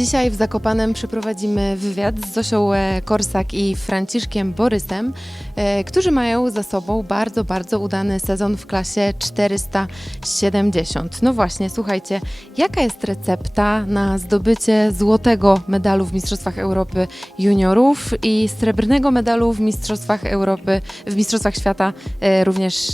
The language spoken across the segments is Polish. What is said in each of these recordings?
Dzisiaj w Zakopanem przeprowadzimy wywiad z Zosią e, Korsak i Franciszkiem Borysem, e, którzy mają za sobą bardzo, bardzo udany sezon w klasie 470. No właśnie, słuchajcie, jaka jest recepta na zdobycie złotego medalu w Mistrzostwach Europy Juniorów i srebrnego medalu w Mistrzostwach Europy, w Mistrzostwach Świata e, również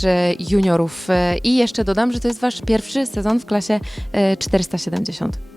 juniorów. I jeszcze dodam, że to jest wasz pierwszy sezon w klasie e, 470.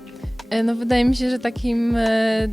E, No wydaje mi się, że takim e,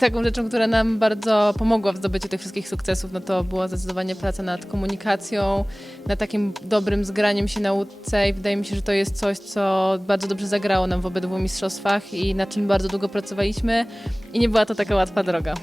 taką rzeczą, która nam bardzo pomogła w zdobyciu tych wszystkich sukcesów, no to była zdecydowanie praca nad komunikacją, nad takim dobrym zgraniem się nauce i wydaje mi się, że to jest coś, co bardzo dobrze zagrało nam w obydwu mistrzostwach i nad czym bardzo długo pracowaliśmy i nie była to taka łatwa droga.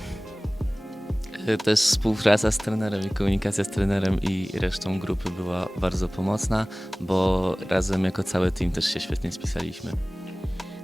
Y, Też współpraca z trenerem i komunikacja z trenerem i resztą grupy była bardzo pomocna, bo razem jako cały team też się świetnie spisaliśmy.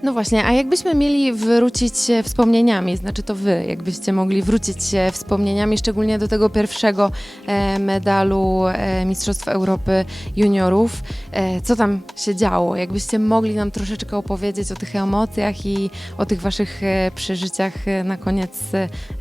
No właśnie, a jakbyśmy mieli wrócić e, wspomnieniami, znaczy to wy, jakbyście mogli wrócić e, wspomnieniami, szczególnie do tego pierwszego e, medalu e, Mistrzostw Europy Juniorów, e, co tam się działo? Jakbyście mogli nam troszeczkę opowiedzieć o tych emocjach i o tych waszych przeżyciach na koniec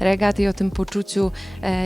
regat i o tym poczuciu,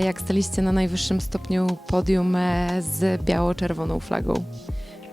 jak staliście na najwyższym stopniu podium z biało-czerwoną flagą.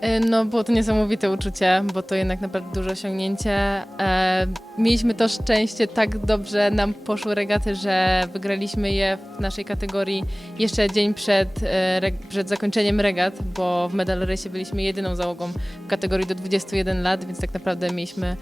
E, No było to niesamowite uczucie, bo to jednak naprawdę duże osiągnięcie. E, mieliśmy to szczęście, tak dobrze nam poszły regaty, że wygraliśmy je w naszej kategorii jeszcze dzień przed, e, przed zakończeniem regat, bo w medal byliśmy jedyną załogą w kategorii do 21 lat, więc tak naprawdę mieliśmy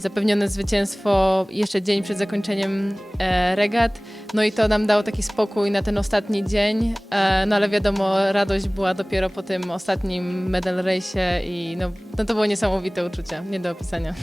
zapewnione zwycięstwo jeszcze dzień przed zakończeniem e, regat. No i to nam dało taki spokój na ten ostatni dzień, e, no ale wiadomo, radość była dopiero po tym ostatnim medal race i no, no to było niesamowite uczucie, nie do opisania.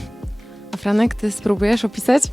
A Franek, ty spróbujesz opisać?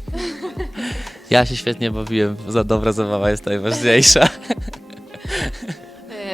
Ja się świetnie bawiłem, za dobra zabawa jest najważniejsza.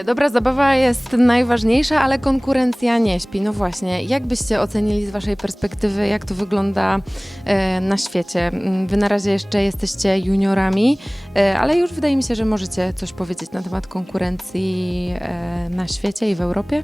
Dobra zabawa jest najważniejsza, ale konkurencja nie śpi. No właśnie, jak byście ocenili z Waszej perspektywy, jak to wygląda e, na świecie? Mm, Wy na razie jeszcze jesteście juniorami, e, ale już wydaje mi się, że możecie coś powiedzieć na temat konkurencji e, na świecie i w Europie.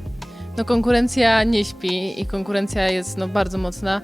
No konkurencja nie śpi i konkurencja jest no, bardzo mocna.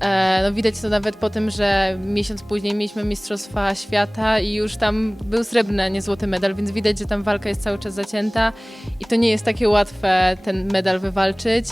E, no, widać to nawet po tym, że miesiąc później mieliśmy Mistrzostwa Świata i już tam był srebrny, a nie złoty medal, więc widać, że tam walka jest cały czas zacięta i to nie jest takie łatwe ten medal wywalczyć.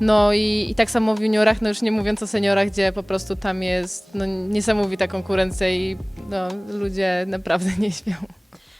No i, i tak samo w juniorach, no już nie mówiąc o seniorach, gdzie po prostu tam jest no, niesamowita konkurencja i no, ludzie naprawdę nie śpią.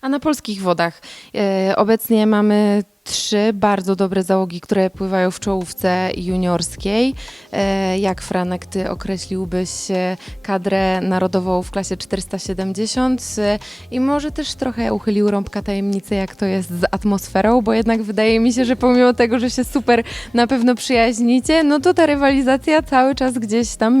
A na polskich wodach e, obecnie mamy trzy bardzo dobre załogi, które pływają w czołówce juniorskiej. E, jak Franek, ty określiłbyś e, kadrę narodową w klasie 470 e, i może też trochę uchylił rąbka tajemnicy, jak to jest z atmosferą, bo jednak wydaje mi się, że pomimo tego, że się super na pewno przyjaźnicie, no to ta rywalizacja cały czas gdzieś tam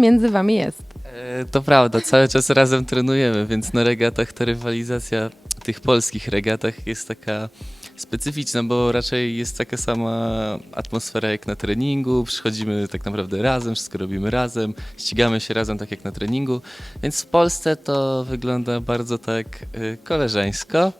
między wami jest. E, To prawda, cały czas razem trenujemy, więc na regatach ta rywalizacja, tych polskich regatach jest taka specyficzna, bo raczej jest taka sama atmosfera jak na treningu, przychodzimy tak naprawdę razem, wszystko robimy razem, ścigamy się razem tak jak na treningu, więc w Polsce to wygląda bardzo tak e, koleżeńsko.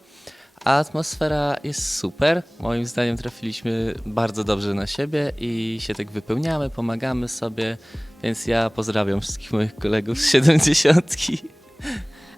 A atmosfera jest super. Moim zdaniem trafiliśmy bardzo dobrze na siebie i się tak wypełniamy, pomagamy sobie. Więc ja pozdrawiam wszystkich moich kolegów z 70.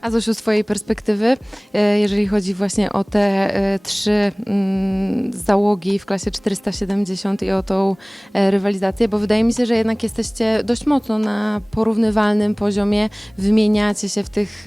A Zosiu, z Twojej perspektywy, e, jeżeli chodzi właśnie o te e, trzy mm, załogi w klasie 470 i o tą e, rywalizację, bo wydaje mi się, że jednak jesteście dość mocno na porównywalnym poziomie, wymieniacie się w tych,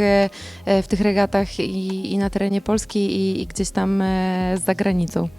w tych regatach i, i na terenie Polski i, i gdzieś tam za granicą.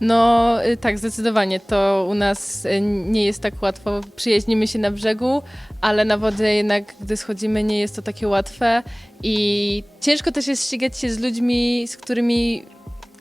No y, tak, zdecydowanie. To u nas y, nie jest tak łatwo. Przyjaźnimy się na brzegu, ale na wodzie jednak, gdy schodzimy, nie jest to takie łatwe. I ciężko też jest ścigać się z ludźmi, z którymi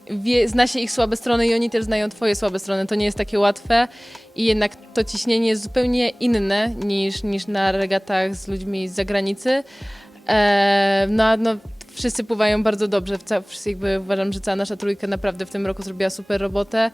wie, zna się ich słabe strony i oni też znają twoje słabe strony. To nie jest takie łatwe i jednak to ciśnienie jest zupełnie inne niż, niż na regatach z ludźmi z zagranicy. E, no, no, wszyscy pływają bardzo dobrze. Wszyscy jakby uważam, że cała nasza trójka naprawdę w tym roku zrobiła super robotę.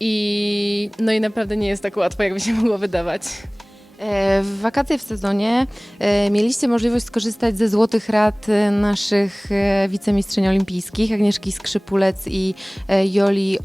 I, no i naprawdę nie jest tak łatwo, jakby się mogło wydawać. E, W wakacje w sezonie e, mieliście możliwość skorzystać ze złotych rad e, naszych e, wicemistrzyń olimpijskich, Agnieszki Skrzypulec i Joli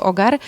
Ogar.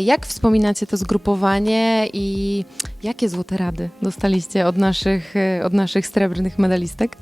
Jak wspominacie to zgrupowanie i jakie złote rady dostaliście od naszych, od naszych srebrnych medalistek?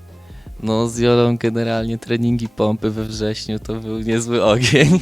No z Jolą generalnie treningi pompy we wrześniu to był niezły ogień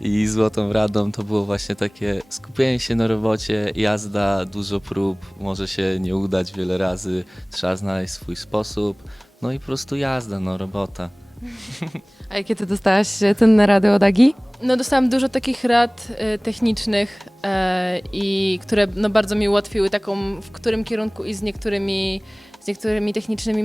i złotą radą to było właśnie takie skupienie się na robocie, jazda, dużo prób, może się nie udać wiele razy, trzeba znaleźć swój sposób, no i po prostu jazda, no robota. A jakie ty dostałaś e, cenne rady od Agi? No dostałam dużo takich rad e, technicznych e, i które no, bardzo mi ułatwiły taką, w którym kierunku i z niektórymi, z niektórymi technicznymi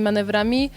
manewrami.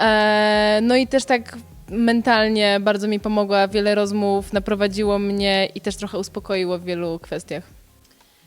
E, no i też tak mentalnie bardzo mi pomogła, wiele rozmów naprowadziło mnie i też trochę uspokoiło w wielu kwestiach.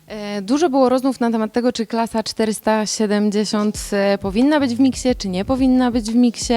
E, Dużo było rozmów na temat tego, czy klasa 470 e, powinna być w miksie, czy nie powinna być w miksie.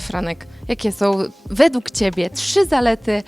Franek, jakie są według Ciebie trzy zalety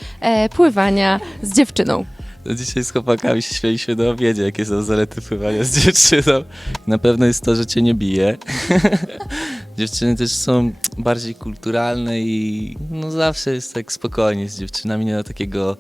pływania z dziewczyną? No dzisiaj z chłopakami się śmieliśmy na obiedzie, jakie są zalety pływania z dziewczyną. Na pewno jest to, że cię nie bije. Dziewczyny też są bardziej kulturalne i no zawsze jest tak spokojnie z dziewczynami, nie ma takiego,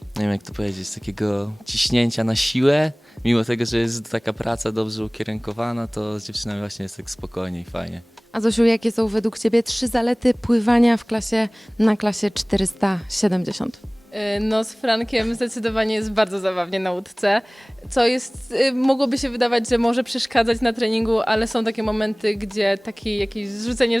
nie wiem jak to powiedzieć, takiego ciśnięcia na siłę. Mimo tego, że jest taka praca dobrze ukierunkowana, to z dziewczynami właśnie jest tak spokojnie i fajnie. A Zosiu, jakie są według Ciebie trzy zalety pływania w klasie na klasie 470? Y, No z Frankiem zdecydowanie jest bardzo zabawnie na łódce, co jest, y, mogłoby się wydawać, że może przeszkadzać na treningu, ale są takie momenty, gdzie takie jakieś zrzucenie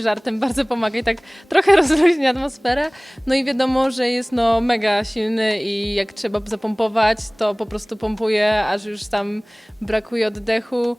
żartem bardzo pomaga i tak trochę rozluźnia atmosferę. No i wiadomo, że jest no mega silny i jak trzeba zapompować, to po prostu pompuje, aż już tam brakuje oddechu.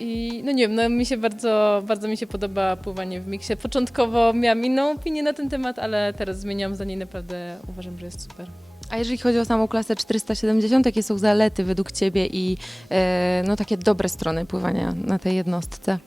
I no nie wiem, no mi się bardzo, bardzo mi się podoba pływanie w miksie. Początkowo miałam inną opinię na ten temat, ale teraz zmieniam zdanie i naprawdę uważam, że jest super. A jeżeli chodzi o samą klasę 470, jakie są zalety według Ciebie i e, no, takie dobre strony pływania na tej jednostce?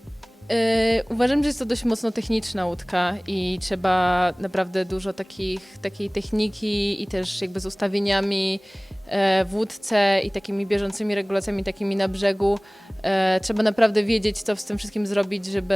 Yy, uważam, że jest to dość mocno techniczna łódka i trzeba naprawdę dużo takich, takiej techniki i też jakby z ustawieniami e, w łódce i takimi bieżącymi regulacjami takimi na brzegu. E, trzeba naprawdę wiedzieć, co z tym wszystkim zrobić, żeby,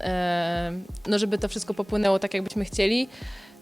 e, no żeby to wszystko popłynęło tak, jakbyśmy chcieli.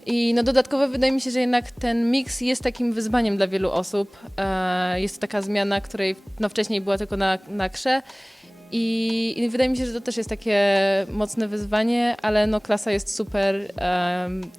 I no dodatkowo wydaje mi się, że jednak ten miks jest takim wyzwaniem dla wielu osób. Jest to taka zmiana, której no wcześniej była tylko na, na krze. I, I wydaje mi się, że to też jest takie mocne wyzwanie, ale no klasa jest super.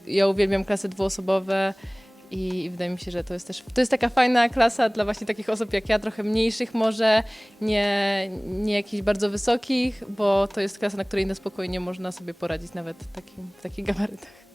ja uwielbiam klasy dwuosobowe i, i wydaje mi się, że to jest też to jest taka fajna klasa dla właśnie takich osób jak ja, trochę mniejszych może, nie, nie jakichś bardzo wysokich, bo to jest klasa, na której na spokojnie można sobie poradzić nawet takim, w takich gabarytach.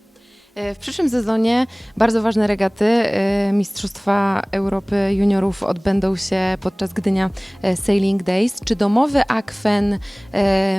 E, W przyszłym sezonie bardzo ważne regaty e, Mistrzostwa Europy Juniorów odbędą się podczas Gdynia e, Sailing Days. Czy domowy akwen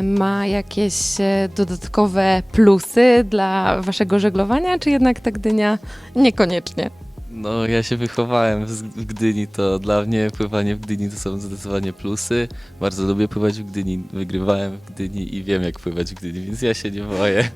ma jakieś dodatkowe plusy dla waszego żeglowania, czy jednak ta Gdynia niekoniecznie? No ja się wychowałem w Gdyni, to dla mnie pływanie w Gdyni to są zdecydowanie plusy. Bardzo lubię pływać w Gdyni, wygrywałem w Gdyni i wiem jak pływać w Gdyni, więc ja się nie boję.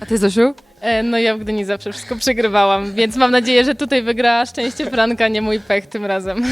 A ty, Zosiu? E, No ja w Gdyni zawsze wszystko przegrywałam, więc mam nadzieję, że tutaj wygra szczęście Franka, nie mój pech tym razem.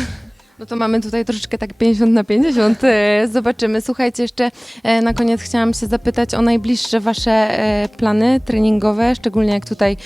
No to mamy tutaj troszeczkę tak 50 na 50. e, Zobaczymy. Słuchajcie, jeszcze e, na koniec chciałam się zapytać o najbliższe Wasze plany treningowe, szczególnie jak tutaj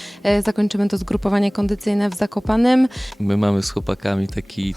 zakończymy to zgrupowanie kondycyjne w Zakopanem. My mamy z chłopakami taki,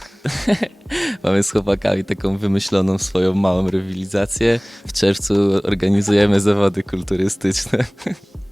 mamy z chłopakami taką wymyśloną swoją małą rywalizację. W czerwcu organizujemy zawody kulturystyczne.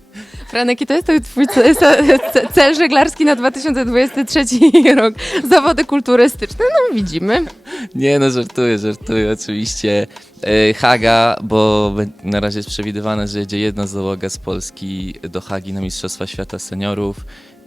Franek, i to jest to twój ce- ce- ce- cel żeglarski na 2023 rok. Zawody kulturystyczne, no widzimy. Nie no, żartuję, żartuję oczywiście. E, Haga, bo na razie jest przewidywane, że jedzie jedna załoga z Polski do Hagi na Mistrzostwa Świata Seniorów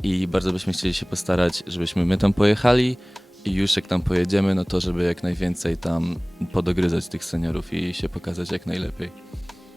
i bardzo byśmy chcieli się postarać, żebyśmy my tam pojechali i już jak tam pojedziemy, no to żeby jak najwięcej tam podogryzać tych seniorów i się pokazać jak najlepiej.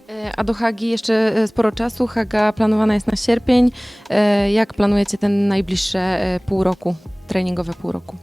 E, A do Hagi jeszcze e, sporo czasu. Haga planowana jest na sierpień. E, Jak planujecie ten najbliższe pół roku, treningowe pół roku?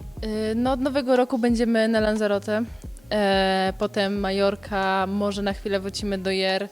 No od nowego roku będziemy na Lanzarote, potem Majorka, może na chwilę wrócimy do Jer,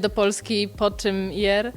do Polski, po czym Jer.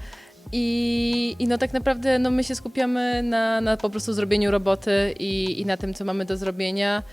I, I no tak naprawdę no my się skupiamy na, na po prostu zrobieniu roboty i, i na tym, co mamy do zrobienia.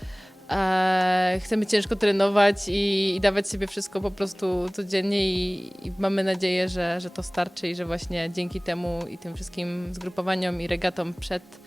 E, chcemy ciężko trenować i, i dawać sobie wszystko po prostu codziennie i, i mamy nadzieję, że, że to starczy i że właśnie dzięki temu i tym wszystkim zgrupowaniom i regatom przed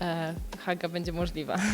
e, Haga będzie możliwa.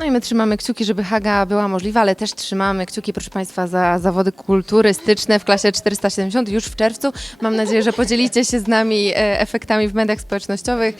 No i my trzymamy kciuki, żeby Haga była możliwa, ale też trzymamy kciuki, proszę Państwa, za zawody kulturystyczne w klasie 470 już w czerwcu. Mam nadzieję, że podzielicie się z nami e, efektami w mediach społecznościowych.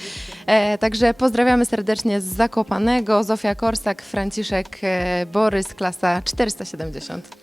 E, Także pozdrawiamy serdecznie z Zakopanego, Zofia Korsak, Franciszek e, Borys, klasa 470.